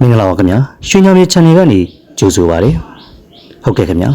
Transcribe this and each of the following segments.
မင်္ဂလာပါခင်ဗျာရွှေညောင်မြေ channel ကနေကြိုဆိုပါရစေဟုတ်ကဲ့ခင်ဗျာ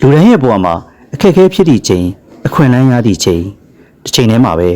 လူတိုင်းရဲ့ဘဝမှာအခက်အခဲဖြစ်သည့်ချိန်အခွင့်အလမ်းရသည့်ချိန်တစ်ချိန်တည်းမှာပဲ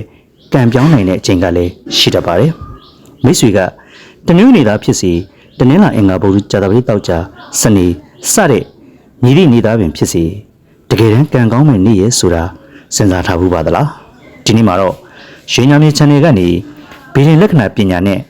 ကံပြောင်းနိုင်တဲ့အချိန်ကလည်းရှိတတ်ပါတယ်မိတ်ဆွေကတနင်္ဂနွေသားဖြစ်စီတနင်္လာအင်္ဂါဗုဒ္ဓကြာသပတေးတောက်ကြစနေစတဲ့ညီသည့်နေသားပင်ဖြစ်စီတကယ်တမ်းကံကောင်းမယ်နေ့ရဲ့ဆိုတာစဉ်းစားထားဘူးပါသလားဒီနေ့မှာတော့ရွှေညောင်မြေ channel ကနေဗီဒီယိုလက္ခဏာပညာနဲ့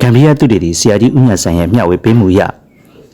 ဂမ်ဘီယာသူတေတီဆရာကြီးဦးမြတ်ဆန်ရဲ့မျှဝေပေးမှုရ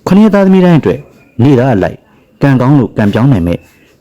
ခொနည်းသားသမီးတိုင်းအတွက်နေသားအလိုက်ကံကောင်းလို့ကံပြောင်းနိုင်မဲ့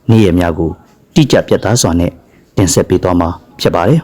နေ့ရက်များကိုတိကျပြတ်သားစွာနဲ့တင်ဆက်ပေးသွားမှာဖြစ်ပါတယ်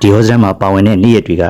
ဒီဟောစရမ်းမှာပါဝင်တဲ့နေ့ရက်တွေက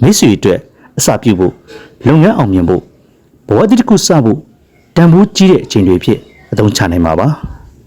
မိတ်ဆွေအတွက်အစပြုဖို့လုပ်ငန်းအောင်မြင်ဖို့ဘဝတစ်ခုစဖို့တန်ဖိုးကြီးတဲ့အချိန်တွေဖြစ်အသုံးချနိုင်မှာပါ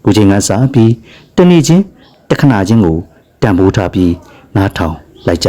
ခုချိန်ကစပြီးတနေ့ချင်းတစ်ခဏချင်းကိုတန်ဖိုးထားပြီးနားထောင်လိုက်ကြ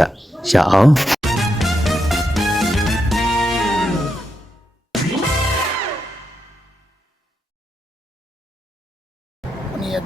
ရအောင်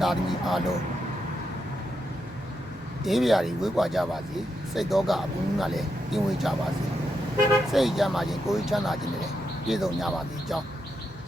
သားသမီးအားလုံးဒေးပြာတွေဝေးကွာကြပါစေစိတ်တော့ကအပူကလည်းပြင်းဝေးကြပါစေစိတ်ကြမ်းပါခြင်းကိုယ်ချမ်းသာခြင်းလည်းပြည့်စုံကြပါစေအကြောင်း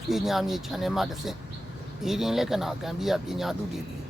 ရွှေညာမြေ channel မှာတစ်ဆင့်ဒီရင်လက္ခဏာကံပြပညာသူတည်ပြီး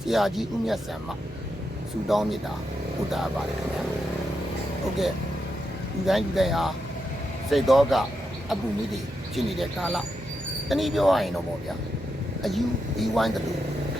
ဆရာကြီးဦးမြတ်ဆံမှစူတောင်းမြတ်တာဘုဒ္ဓပါလေခင်ဗျာဟုတ်ကဲ့လူတိုင်းလူတိုင်းဟာစိတ်တော့ကအပူမိတွေဖြစ်နေတဲ့ကာလတနည်းပြောရရင်တော့ပေါ့ဗျာအယူဒီဝိုင်းတလူ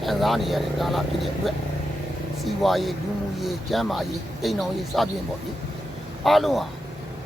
ခံစားနေရတဲ့ကာလဖြစ်တဲ့အတွက်စီဝါရေးလူမှုရေးကျန်းမာရေးအိမ်တော်ရေးစပြင်ပေါ့လေအားလုံးဟာ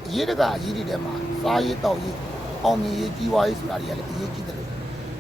အရေးတကာအရေးတွေထဲမှာစားရေးတောက်ရေးအောင်မြင်ရေးကြီးဝါရေးဆိုတာတွေကလည်းအရေးကြီးတယ်လို့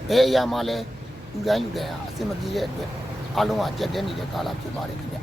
ဘယ်အရာမှလည်းလူတိုင်းလူတိုင်းဟာအဆင်မပြေတဲ့အတွက်အားလုံးဟာကြက်တဲနေတဲ့ကာလဖြစ်ပါတယ်ခင်ဗျ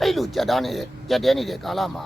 အဲ့လိုကြက်တားနေတဲ့ကြက်တဲနေတဲ့ကာလမှာ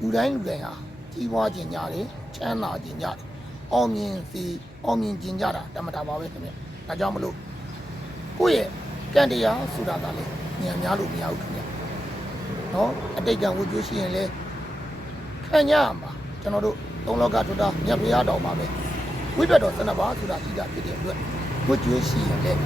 လူတိုင်းလူတိုင်းဟာကြီးဝါခြင်းကြတယ်ချမ်းသာခြင်းကြတယ်အောင်မြင်စီအောင်မြင်ခြင်းကြတာတမတာပါပဲခင်ဗျဒါကြောင့်မလို့ကိုယ့်ရဲ့ ကံတရားဆိုတာကလည်းဉာဏ်များလို့မရဘူးခင်ဗျနော်အတိတ်ကံဝိကျွေးရှိရင်လည်းခံရမှာကျွန်တော်တို့သုံးလောကထွတ်တာမြတ်ဘုရားတော်မှာပဲဝိပ္ပတော်စနပါဆိုတာရှိတာဖြစ်တဲ့အတွက်ဝိကျွေးရှိရင်လည်း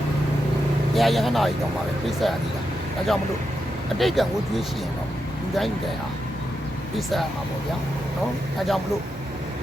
တရားယဟနာကြီးတော်မှာပဲပြည့်စက်ရသေးတာဒါကြောင့်မလို့အတိတ်ကံဝိကျွေးရှိရင်တော့လူတိုင်းလူတိုင်းဟာပြည့်စက်ရမှာပေါ့ဗျာနော်ဒါကြောင့်မလို့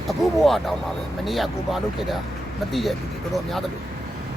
အခုဘဝတောင်မှာပဲမနေ့ကကိုပါလုပ်ခဲ့တာမသိတဲ့လူတွေတော်တော်များတယ်လို့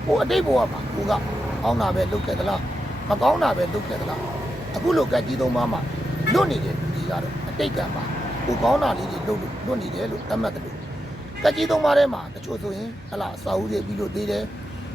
ဟိုအတိတ်ဘဝမှာကိုကကောင်းတာပဲလုပ်ခဲ့သလားမကောင်းတာပဲလုပ်ခဲ့သလားအခုလိုကက်ကြီးသုံးပါးမှာလွတ်နေတဲ့လူတွေကတော့အတိတ်ကံမှာကိုကောင်းတာလေးတွေလုပ်လို့လွတ်နေတယ်လို့သတ်မှတ်တယ်လို့ကက်ကြီးသုံးပါးထဲမှာတချို့ဆိုရင်ဟလာအစာဦးတွေပြီးလို့သေးတယ်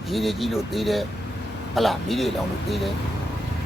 ရေတွေကြီးလို့သေးတယ်ဟလာမိတွေလောင်လို့သေးတယ်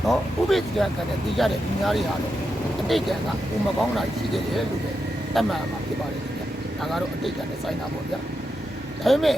နော်ဥပိ္ပဇာကံနဲ့တည်ကြတဲ့လူများတွေဟာတော့အတိတ်ကံကကိုမကောင်းတာရှိခဲ့တယ်လို့ပဲသတ်မှတ်ရမှာဖြစ်ပါတယ်ခင်ဗျဒါကတော့အတိတ်ကံနဲ့ဆိုင်တာပေါ့ဗျာဒါပေမဲ့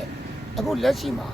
အခုလက်ရှိမှာ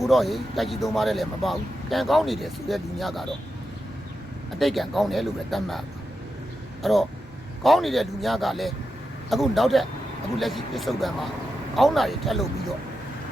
ဦးတော့ဟေတက်ကြီးသုံးပါးတဲ့လည်းမပါဘူးကံကောင်းနေတယ်ဆိုတဲ့လူများကတော့အတိတ်ကံကောင်းတယ်လို့ပဲတတ်မှတ်အဲ့တော့ကောင်းနေတဲ့လူများကလည်းအခုနောက်ထပ်အခုလက်ရှိပြစ္ဆုတ်ကံမှာကောင်းတာတွေထပ်လုပ်ပြီးတော့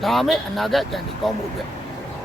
ဒါမဲ့အနာဂတ်ကံတွေကောင်းမှုအတွက်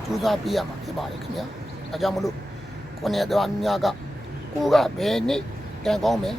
ကြိုးစားပေးရမှာဖြစ်ပါတယ်ခင်ဗျာဒါကြောင့်မလို့ခုနှစ်တော်များကကိုကဘယ်နေ့ကံကောင်းမယ်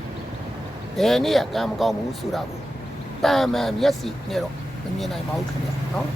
ဘယ်နေ့ကကံမကောင်းဘူးဆိုတာကိုတာမန်မျက်စိနဲ့တော့မမြင်နိုင်ပါဘူးခင်ဗျာနော်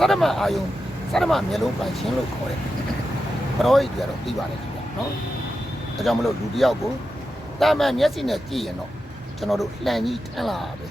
စရမအာယုံစရမမျက်လုံးပိုင်ရှင်းလို့ခေါ်တယ်ပရောဟိတ်တွေကတော့သိပါတယ်ခင်ဗျာနော်ဒါကြောင့်မလို့လူတစ်ယောက်ကိုတာမန်မျက်စိနဲ့ကြည့်ရင်တော့ကျွန်တော်တို့လှန်ကြီးထမ်းလာပဲ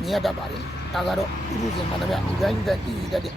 မြင်ရတတ်ပါတယ်ဒါကတော့ဥပ္ပဇင်မှန်တယ်ဗျဒီတိုင်းတိုင်းကြည့်ရတတ်တယ်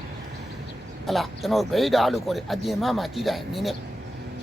ဟလာကျွန်တော်ဗေဒာလို့ခေါ်တယ်အပြင်မှမှကြည့်တိုင်းမြင်တဲ့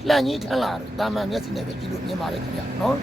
လှန်ကြီးထမ်းလာတယ်တာမန်မျက်စိနဲ့ပဲကြည့်လို့မြင်ပါတယ်ခင်ဗျာနော်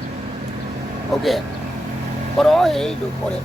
ဟုတ်ကဲ့ပရောဟိတ်လို့ခေါ်တယ်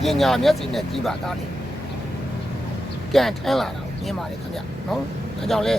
ပညာမျက်စိနဲ့ကြည့်ပါသားလေ ကန်ထမ်းလာတာကိုမြင်ပါတယ်ခင်ဗျနော်ဒါကြောင့်လဲ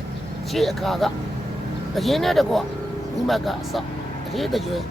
ရှေ့အခါကအရင်နဲ့တကွဥမတ်ကအစအရေးတကြွယ်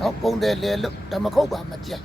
နော်ပုံတယ်လေလို့ဓမ္မခုတ်ပါမကြက်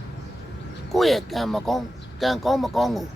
ကိုယ့်ရဲ့ကံမကောင်းကံကောင်းမကောင်းကို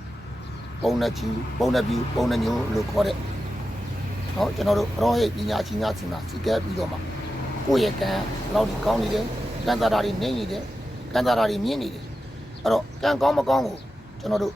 ပုံနဲ့ချီပုံနဲ့ပြူပုံနဲ့ညိုလို့ခေါ်တဲ့နော်ကျွန်တော်တို့ရောဟိတ်ပညာရှင်များစီမှာစီကဲပြီးတော့မှကိုယ့်ရဲ့ကံလောက်ဒီကောင်းနေတယ်ကံသာတာတွေနေနေတယ်ကံသာတာတွေမြင့်နေတယ်အဲ့တော့ကံကောင်းမကောင်းကိုကျွန်တော်တို့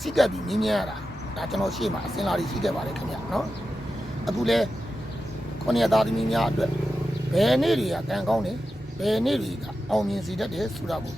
စိတ်ကပ်ပြီးမြင်းမြန်းရတာ ဒါကျွန်တော်ရှေ့မှာအစင်လာတွေရှိခဲ့ပါတယ်ခင်ဗျနော်အခုလဲခုနှစ်သားသမီးများအတွက်ဘယ်နေ့တွေကကံကောင်းတယ်ဘယ်နေ့တွေကအောင်မြင်စေတတ်တယ်ဆိုတာကို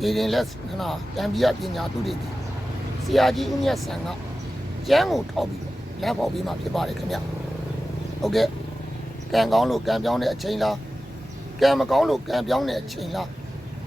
ဒီရင်လက်ခဏကံပြပညာသူတွေဒီဆရာကြီးဦးမြတ်ဆန်ကကျမ်းကိုထောက်ပြီးတော့လက်ဖောက်ပြီးမှဖြစ်ပါတယ်ခင်ဗျဟုတ်ကဲ့ကံကောင်းလို့ကံပြောင်းတဲ့အချိန်လားကံမကောင်းလို့ကံပြောင်းတဲ့အချိန်လား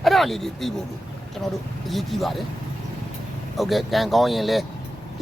အဲ့ဒါလေးတွေသိဖို့လို့ကျွန်တော်တို့အရေးကြီးပါတယ်ဟုတ်ကဲ့ကံကောင်းရင်လဲ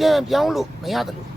ပြန်ပြောင်းလို့မရတယ်လို့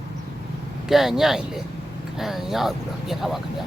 ကံညံ့ရင်လဲခံရဘူးလားပြင်ထားပါခင်ဗျာ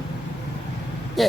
ကဲ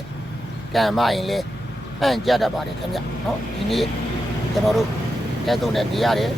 ကံမရင်လဲအံ့ကြတတ်ပါတယ်ခင်ဗျနော်ဒီနေ့ကျွန်တော်တို့ကဲဆုံးနဲ့နေရတယ်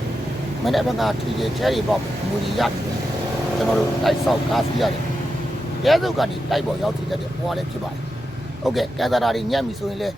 မနေ့ကငါထီချဲချဲရီပေါ့မူကြီးရပြီကျွန်တော်တို့တိုက်ဆောက်ကားစီးရတယ်ရဲစုပ်ကနေတိုက်ပေါ်ရောက်စီတတ်တဲ့ဘဝလည်းဖြစ်ပါတယ်ဟုတ်ကဲ့ကံသာတာတွေညံ့ပြီဆိုရင်လဲ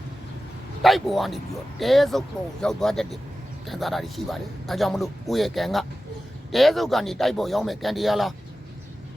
တိုက်ပေါ်ကနေပြီးတော့တဲစုပ်ပေါ်ရောက်သွားတတ်တဲ့ကံသားတာတွေရှိပါတယ်။ဒါကြောင့်မလို့ကိုယ့်ရဲ့ကံက တဲစုပ်ကနေတိုက်ပေါ်ရောက်မဲ့ကံတရားလား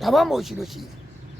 ဒါမှမဟုတ်ရှိလို့ရှိရင်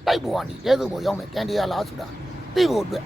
တိုက်ပေါ်ကနေတဲစုပ်ပေါ်ရောက်မဲ့ကံတရားလားဆိုတာသိဖို့အတွက်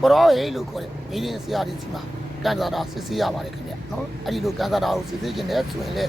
ပရောဟိတ်လို့ခေါ်တဲ့မိရင်ဆရာတွေစီမှာကံသားတာစစ်ဆေးရပါတယ်ခင်ဗျ။နော်အဲ့ဒီလိုကံသားတာကိုစစ်ဆေးခြင်းနဲ့ဆိုရင်လေ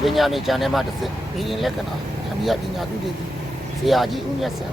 ပညာမေ channel မှာတစ်စစ်မိရင်လက္ခဏာအမြတ်ပညာသူတွေဒီဆရာကြီးဦးမြတ်ဆန်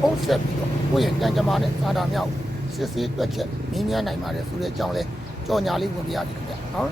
ပုံဆက်ပြီးတော့ကိုယ့်ရဲ့ကံကြမ္မာနဲ့သာတာမြောက်စစ်ဆေးတွက်ချက်မင်းများနိုင်ပါတယ်ဆိုတဲ့အကြောင်းလဲကြော်ညာလေးဝင်ပြရပြီခင်ဗျနော်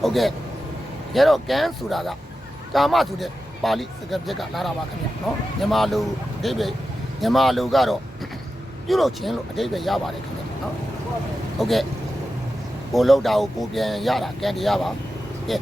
ဟုတ်ကဲ့ ကြတော့ကန်းဆိုတာကကာမဆိုတဲ့ပါဠိစကားပြက်ကလာတာပါခင်ဗျနော်မြန်မာလူအဓိပ္ပာယ်မြန်မာလူကတော့ပြုလုပ်ခြင်းလို့အဓိပ္ပာယ်ရပါတယ်ခင်ဗျနော်ဟုတ်ကဲ့ကိုလောက်တာကိုကိုပြန်ရတာကံတရားပါကဲ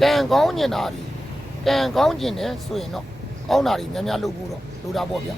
ကံကောင်းကျင်တာဒီကံကောင်းကျင်တယ်ဆိုရင်တော့ကောင်းတာတွေများများလုပ်ဖို့တော့လိုတာပေါ့ဗျာ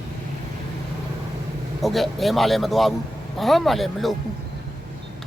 ဟုတ်ကဲ့ဘယ်မှလည်းမသွားဘူးဘာမှလည်းမလုပ်ဘူး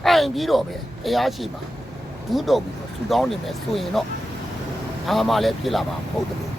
ထိုင်ပြီးတော့ပဲတရားရှိမှာ ဒူးတော့ပြီးတော့ဆူတောင်းနေမယ်ဆိုရင်တော့ဘာမှလည်းဖြစ်လာမှာမဟုတ်တယ်လို့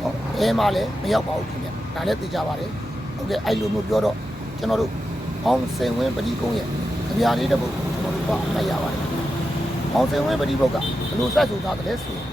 ဟောဘယ်မှလည်းမရောက်ပါဘူးခင်ဗျဒါလည်းသိကြပါတယ်ဟုတ်ကဲ့အဲ့လိုမျိုးပြောတော့ကျွန်တော်တို့အောင်စင်ဝင်းပတိကုန်းရဲ့ခပြာလေးတစ်ပုဒ်ကျွန်တော်တို့ကအမှတ်ရပါတယ်အောင်စင်ဝင်းပတိပုဒ်ကဘယ်လိုစက်ဆိုထားတယ်လဲဆိုရင်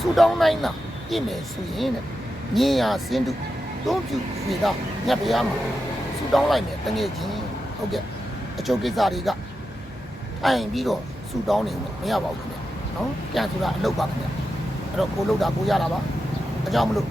ဆူတောင်းနိုင်တာပြည့်မယ်ဆိုရင်တဲ့ညင်ရစင်းတုတွန်းပြူရွှေသားညက်ပြားမှာဆူတောင်းလိုက်မယ်တငယ်ချင်းဟုတ်ကဲ့အချုပ်ကိစ္စတွေက အိုင်ပြီးတော့ဆူတောင်းနေမယ်မရပါဘူးခင်ဗျနော်ကံဆိုတာအလုပ်ပါခင်ဗျအဲ့တော့ကိုလုပ်တာကိုရတာပါအကြောင်းမလို့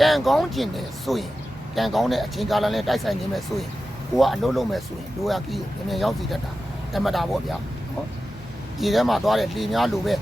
ကံကောင်းကျင်တယ်ဆိုရင်ကံကောင်းတဲ့အချိန်ကာလနဲ့တိုက်ဆိုင်နေမယ်ဆိုရင်ကိုကအလုပ်လုပ်မယ်ဆိုရင်လိုရကီးကိုမြန်မြန်ရောက်စီတတ်တာတမတာပေါ့ဗျာနော်ဒီထဲမှာသွားတဲ့လေများလိုပဲ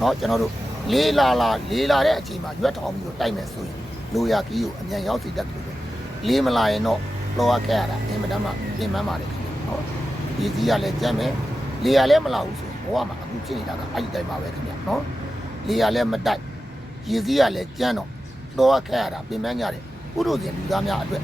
နော်ကျွန်တော်တို့လေးလာလာလေးလာတဲ့အချိန်မှာရွက်ထောင်ပြီးတော့တိုက်မယ်ဆိုရင်လိုရာကီးကိုအမြန်ရောက်စီတတ်တယ်လို့လေးမလာရင်တော့လောရခဲ့ရတာအင်မတန်မှပြင်ပန်းပါတယ်ခင်ဗျဟုတ် ဒီစီးကလည်းကြမ်းမယ်လေရလည်းမလာဘူးဆိုရင်ဘဝမှာအခုဖြစ်နေတာကအဲ့ဒီတိုင်းပါပဲခင်ဗျနော်လေရလည်းမတိုက်ရေစီးကလည်းကြမ်းတော့လောရခဲ့ရတာပြင်ပန်းကြတယ်ဥဒုဇင်လူသားများအတွက်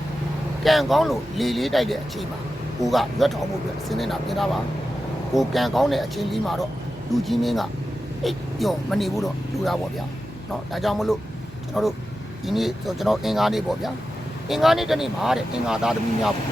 ကံကောင်းလို့လေလေးတိုက်တဲ့အချိန်မှာကိုကရွက်ထောင်မှုအတွက်စဉ်းနေတာပြင်တာပါကိုကံကောင်းတဲ့အချိန်လေးမှာတော့လူကြီးမင်းကအိတ်ပြောမနေဘူးတော့လူတာပေါ့ဗျာနော်ဒါကြောင့်မလို့ကျွန်တော်တို့ဒီနေ့ဆိုကျွန်တော်အင်္ဂါနေ့ပေါ့ဗျာအင်္ဂါနေ့တစ်နေ့မှာတဲ့အင်္ဂါသားသမီးများပေါ့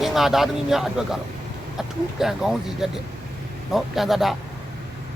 အင်္ဂါသားသမီးများအတွက်ကတော့ အထူးကံကောင်းစီတတ်တဲ့နော်ကံသတ္တ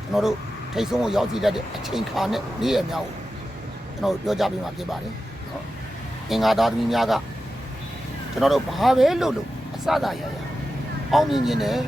ကျွန်တော်တို့ထိတ်ဆုံးကိုရောက်စီတတ်တဲ့အချိန်ခါနဲ့နေ့ရက်များကိုကျွန်တော်ပြောကြပေးမှာဖြစ်ပါတယ်နော်အင်္ဂါသားသမီးများကကျွန်တော်တို့ဘာပဲလုပ်လို့အစသာရရအောင်မြင်ခြင်းနဲ့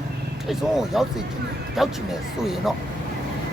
ထိတ်ဆုံးကိုရောက်စီခြင်းနဲ့ရောက်ချင်တယ်ဆိုရင်တော့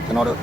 ကျွန်တော်တို့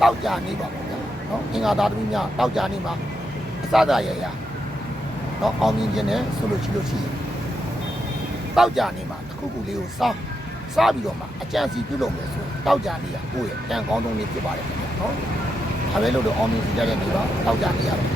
တောက်ကြနေပါပါဗျာနော်အင်္ဂါသားသမီးများတောက်ကြနေမှာအစသာရရနော်အောင်မြင်ခြင်းနဲ့ဆိုလို့ရှိလို့ရှိရင်တောက်ကြနေမှာ ခုခုလေးကိုစားစားပြီးတော့မှအကြံစီပြုလုပ်မယ်ဆိုရင်တောက်ကြနေရကိုယ့်ရဲ့ကံကောင်းဆုံးလေးဖြစ်ပါတယ်ခင်ဗျာနော်ဒါပဲလို့တော့အောင်မြင်စီကြတဲ့နေပါတောက်ကြနေရတယ်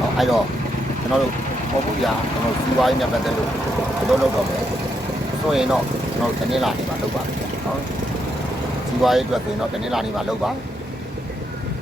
နော်အဲ့တော့ကျွန်တော်တို့ဟောဖို့ရကျွန်တော်စီဝိုင်းနဲ့ပတ်သက်လို့အလုပ်လုပ်တော့မယ်ဆိုရင်တော့ကျွန်တော်တနင်္လာနေ့မှာလုပ်ပါမယ်နော်စီဝိုင်းအတွက်ဆိုရင်တော့တနင်္လာနေ့မှာလုပ်ပါ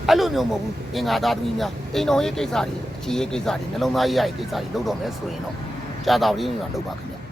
အဲ့လိုမျိုးမဟုတ်ဘူးအင်္ဂါသားသမီးများအိမ်တော်ရေးကိစ္စတွေအခြေရေးကိစ္စတွေနှလုံးသားရေးရရေးကိစ္စတွေလုပ်တော့မယ်ဆိုရင်တော့ကြာတာလေးတွေလုပ်ပါခင်ဗျ။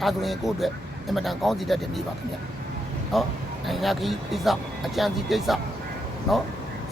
ဒါဆိုရင်ကိုယ့်အတွက်အင်မတန်ကောင်းစီတတ်တဲ့နေ့ပါခင်ဗျ။နော်နိုင်ငံကြီးကိစ္စအကြံစီကိစ္စနော်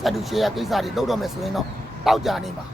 စတူရှယ်ယာကိစ္စတွေလုပ်တော့မယ်ဆိုရင်တော့တောက်ကြနေမှာ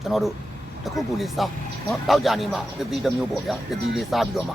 ကျွန်တော်တို့တစ်ခုခုလေးစားနော်တောက်ကြနေမှာတတိတစ်မျိုးပေါ့ဗျာတတိလေးစားပြီးတော့မှ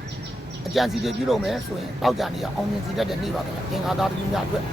အကြံစီတွေပြုလုပ်မယ်ဆိုရင်တောက်ကြနေရအောင်မြင်စီတတ်တဲ့နေ့ပါခင်ဗျ။အင်္ဂါသားသမီးများအတွက်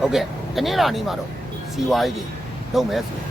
ဟုတ်ကဲ့ဒီနေ့လာနေ့မှာတော့စီဝါရေးတွေလုပ်မယ်ဆိုရင်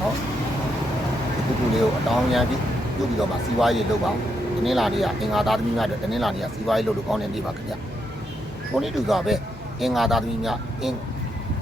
နော်ဒီကူကူလေးကိုအတောင်းရမ်းပြီးပြုတ်ပြီးတော့မှစီဝါရေးတွေလုပ်ပါ ဒီနေ့လာနေ့ကအင်္ဂါသားသမီးများအတွက်ဒီနေ့လာနေ့ကစီဝါရေးလုပ်လို့ကောင်းတဲ့နေ့ပါခင်ဗျ။ခုနေ့တူကပဲအင်္ဂါသားသမီးများအင်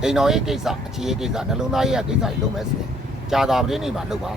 အိမ်တော်ရေးကိစ္စအခြေရေးကိစ္စနှလုံးသားရေးကိစ္စတွေလုပ်မယ်ဆိုရင်ကြာတာပတင်းနေ့မှာလုပ်ပါ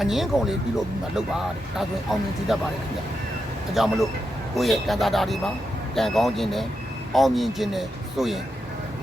အငင်းကုန်လေးပြုလုပ်ပြီးမှလုပ်ပါတဲ့ဒါဆိုရင်အောင်မြင်စီတတ်ပါတယ်ခင်ဗျ။အကြောင်းမလို့ကိုယ့်ရဲ့ကံတာတာတွေမှာကံကောင်းခြင်းနဲ့အောင်မြင်ခြင်းနဲ့ဆိုရင်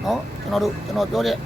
နော်ကျွန်တော်တို့ကျွန်တော်ပြောတဲ့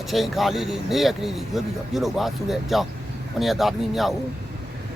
အချိန်ခါလေးတွေနေ့ရက်ကလေးတွေရွေးပြီးတော့ပြုလုပ်ပါဆိုတဲ့အကြောင်းခொနည်းသားသမီးများကို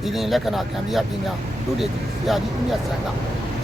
ဒီရင်လက္ခဏာကံပြပညာတို့တဲ့ဆရာကြီးဦးမြတ်ဆန်က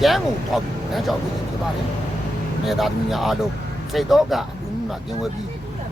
ကျန်းကိုထောက်ပြီးလမ်းလျှောက်ပေးခြင်းဖြစ်ပါတယ်။မြေသားသမီးများအားလုံးစိတ်တော့ကအမှုမှာကျင်းဝဲပြီး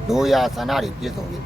လိုရာဆန္ဒတွေပြည့်စုံပြီး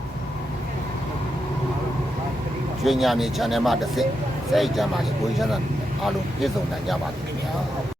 ရွှေညာမြေ channel မှာတစ်ဆင့်စိတ်ကြမ်းပါရင်ကိုယ်ရှင်းတာအားလုံးပြည့်စုံနိုင်ကြပါစေခင်ဗျာ။